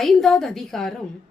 ஐந்தாவது அதிகாரம்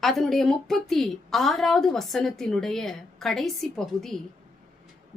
அதனுடைய முப்பத்தி ஆறாவது வசனத்தினுடைய கடைசி பகுதி.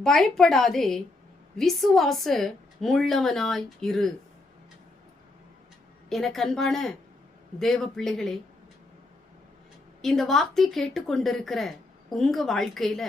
பயப்படாதே விசுவாச முள்ளவனாய் இரு. எனக்கு அன்பான தேவ பிள்ளைகளே இந்த வார்த்தை கேட்டுக்கொண்டிருக்கிற உங்க வாழ்க்கையில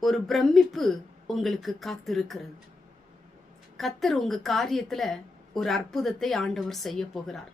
ஒரு பிரமிப்பு உங்களுக்கு காத்திருக்கிறது. கத்தர் உங்க காரியத்துல ஒரு அற்புதத்தை ஆண்டவர் செய்ய போகிறார்.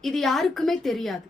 இது யாருக்குமே தெரியாது.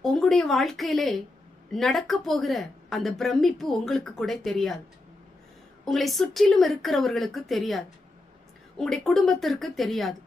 உங்களுடைய வாழ்க்கையிலே நடக்க போகிற அந்த பிரமிப்பு உங்களுக்கு கூட தெரியாது. உங்களை சுற்றிலும் இருக்கிறவர்களுக்கு தெரியாது. உங்களுடைய குடும்பத்திற்கு தெரியாது.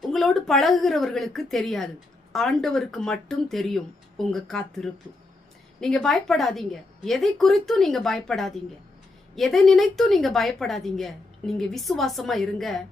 உங்களோடு பழகுகிறவர்களுக்கு தெரியாது. ஆண்டவருக்கு மட்டும் தெரியும் உங்க காத்திருப்பு. நீங்க பயப்படாதீங்க. எதை குறித்தும் நீங்க பயப்படாதீங்க. எதை நினைத்தும் நீங்க பயப்படாதீங்க. நீங்க விசுவாசமா இருங்க.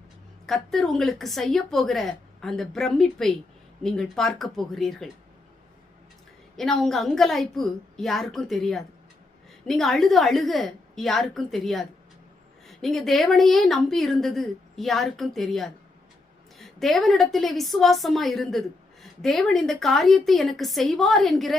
கத்தர் உங்களுக்கு செய்ய போகிற அந்த பிரமிப்பை நீங்கள் பார்க்க போகிறீர்கள். ஏன்னா உங்க அங்கலாய்ப்பு யாருக்கும் தெரியாது. நீங்க அழுது அழுக யாருக்கும் தெரியாது. நீங்க தேவனையே நம்பி இருந்தது யாருக்கும் தெரியாது. தேவனிடத்திலே விசுவாசமா இருந்தது. தேவன் இந்த காரியத்தை எனக்கு செய்வார் என்கிற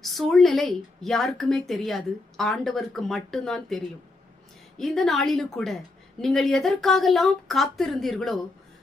சூழ்நிலை யாருக்குமே தெரியாது. ஆண்டவருக்கு மட்டும்தான் தெரியும். இந்த நாளிலும் கூட நீங்கள் எதற்காகலாம் காத்திருந்தீர்களோ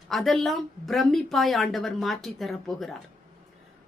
அதெல்லாம் பிரமிப்பாய் ஆண்டவர் மாற்றி தரப்போகிறார்.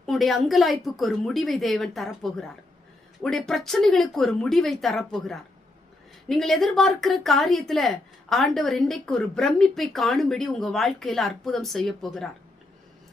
உன்னுடைய அங்கலாய்ப்புக்கு ஒரு முடிவை தேவன் தரப்போகிறார். உடைய பிரச்சனைகளுக்கு ஒரு முடிவை தரப்போகிறார். நீங்கள் எதிர்பார்க்கிற காரியத்துல ஆண்டவர் இன்றைக்கு ஒரு பிரமிப்பை காணும்படி உங்க வாழ்க்கையில அற்புதம் செய்ய போகிறார்.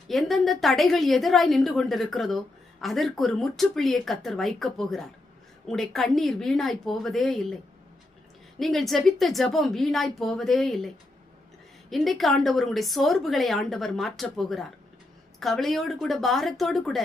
எந்தெந்த தடைகள் எதிராய் நின்று கொண்டிருக்கிறதோ அதற்கு ஒரு முற்றுப்புள்ளியை கத்தர் வைக்க போகிறார். உங்களுடைய கண்ணீர் வீணாய் போவதே இல்லை. நீங்கள் ஜெபித்த ஜெபம் வீணாய் போவதே இல்லை. இன்றைக்கு ஆண்டவர் உங்களுடைய சோர்வுகளை ஆண்டவர் மாற்றப் போகிறார். கவலையோடு கூட பாரத்தோடு கூட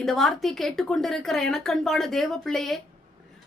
இந்த வார்த்தையை கேட்டுக்கொண்டிருக்கிற எனக்கன்பான தேவ பிள்ளையே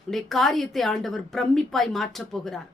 உடைய காரியத்தை ஆண்டவர் பிரமிப்பாய் மாற்றப் போகிறார்.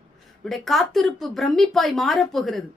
உடைய காத்திருப்பு பிரமிப்பாய் மாறப்போகிறது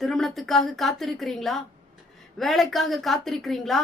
திருமணத்துக்காக காத்திருக்கிறீங்களா? வேலைக்காக காத்திருக்கிறீங்களா?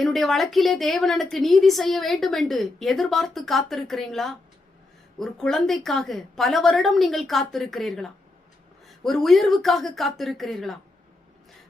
என்னுடைய வழக்கிலே தேவன் எனக்கு நீதி செய்ய வேண்டும் என்று எதிர்பார்த்து காத்திருக்கிறீங்களா? ஒரு குழந்தைக்காக பல வருடம் நீங்கள் காத்திருக்கிறீர்களா? ஒரு உயர்வுக்காக காத்திருக்கிறீர்களா?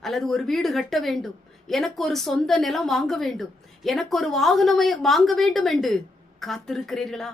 அல்லது ஒரு வீடு கட்ட வேண்டும் எனக்கு ஒரு சொந்த நிலம் வாங்க வேண்டும் எனக்கு ஒரு வாகனமே வாங்க வேண்டும் என்று காத்திருக்கிறீர்களா?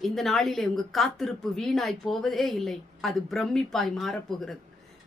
இந்த நாளிலே உங்க காத்திருப்பு வீணாய் போவதே இல்லை அது பிரமிப்பாய் மாறப்போகிறது.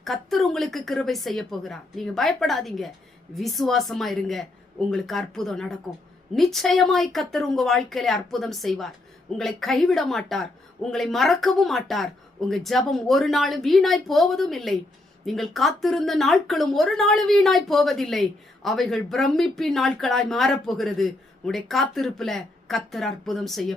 கத்தர் உங்களுக்கு கிருபை செய்ய போகிறார். நீங்க பயப்படாதீங்க விசுவாசமா இருங்க உங்களுக்கு அற்புதம் நடக்கும். நிச்சயமாய் கத்தர் உங்க வாழ்க்கையில அற்புதம் செய்வார். உங்களை கைவிட மாட்டார் உங்களை மறக்கவும் மாட்டார். உங்க ஜபம் ஒரு நாளும் வீணாய் போவதும் இல்லை. நீங்கள் காத்திருந்த நாட்களும் ஒரு நாளும் வீணாய் போவதில்லை. அவைகள் பிரமிப்பின் நாட்களாய் மாறப்போகிறது. உடைய காத்திருப்புல கத்தர் அற்புதம் செய்ய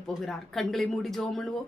போகிறார். கண்களை மூடி ஜோமனுவோ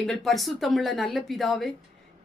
எங்கள் பரிசுத்தமுள்ள நல்ல பிதாவே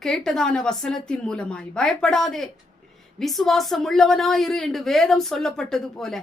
கேட்டதான வசனத்தின் மூலமாய் பயப்படாதே. விசுவாசம் உள்ளவனாயிரு என்று வேதம் சொல்லப்பட்டது போல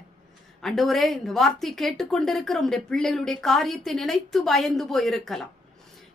அண்டவரே இந்த வார்த்தை கேட்டுக்கொண்டிருக்கிற உடைய பிள்ளைகளுடைய காரியத்தை நினைத்து பயந்து போயிருக்கலாம்.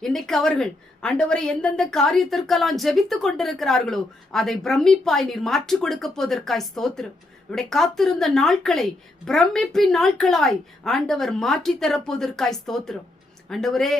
இன்னைக்கு அவர்கள் ஆண்டவரை எந்தெந்த காரியத்திற்கெல்லாம் ஜெபித்துக் கொண்டிருக்கிறார்களோ அதை பிரமிப்பாய் நீர் மாற்றி கொடுக்க போவதற்காய் ஸ்தோத்திரம். இவருடைய காத்திருந்த நாட்களை பிரமிப்பின் நாட்களாய் ஆண்டவர் மாற்றி தரப்போவதற்காய் ஸ்தோத்திரம். ஆண்டவரே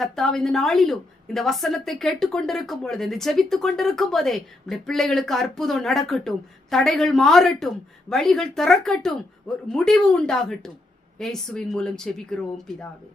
கத்தாவ் இந்த நாளிலும் இந்த வசனத்தை கேட்டுக்கொண்டிருக்கும் பொழுது இந்த ஜெபித்துக் கொண்டிருக்கும் போதே உடைய பிள்ளைகளுக்கு அற்புதம் நடக்கட்டும் தடைகள் மாறட்டும் வழிகள் திறக்கட்டும் ஒரு முடிவு உண்டாகட்டும். இயேசுவின் மூலம் ஜெபிக்கிறோம் பிதாவே.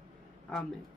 ஆமென்.